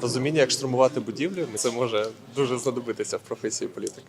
розуміння, як штурмувати будівлю, це може дуже знадобитися в професії політика.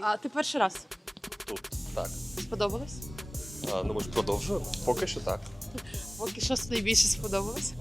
А ти перший раз Тут так. сподобалось? А, ну ми ж продовжуємо. Поки що так. Поки що найбільше сподобалось.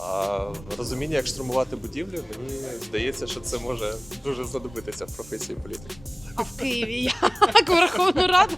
А розуміння, як штурмувати будівлю, мені здається, що це може дуже знадобитися в професії політика. А в Києві як Верховну Раду.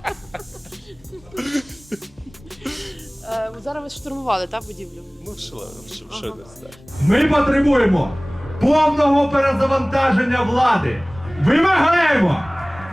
Е, Зараз ви штурмували та будівлю. Ну, шила, ш- десь, так. Ми потребуємо повного перезавантаження влади. Вимагаємо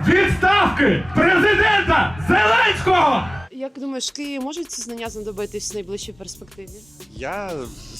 відставки президента Зеленського! Як думаєш, Києві можуть ці знання знадобитись в найближчій перспективі? Я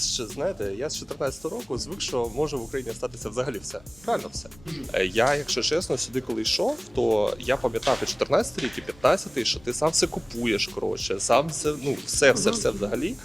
ще знаєте, я з 14 року звик, що може в Україні статися взагалі все. Реально все. Е, Я, якщо чесно, сюди коли йшов, то я пам'ятав і 14 рік, і 15, що ти сам все купуєш, коротше, сам все, ну все, все, все взагалі.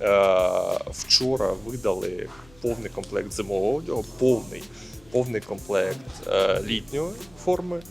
Е, вчора видали повний комплект зимового одягу, повний, повний комплект е, літньої форми.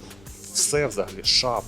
Все взагалі, з-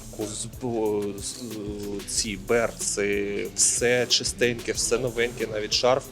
ці берці, все чистеньке, все новеньке, навіть шарф.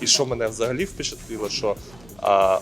І що мене взагалі впечатлило, що а,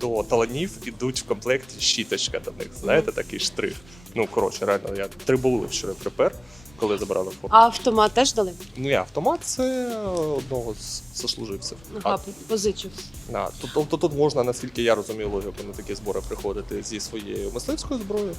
до таланів ідуть в комплекті щіточка до них, знаєте, такий штрих. Ну, коротше, реально, я три були вчора припер, коли забрали в А автомат теж дали? Ну, я автомат це одного з сослуживців. Ага, позичив. Да. тут, тобто тут можна, наскільки я розумію логіку, на такі збори приходити зі своєю мисливською зброєю.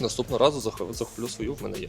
Наступного разу зах- захоплю свою, в мене є.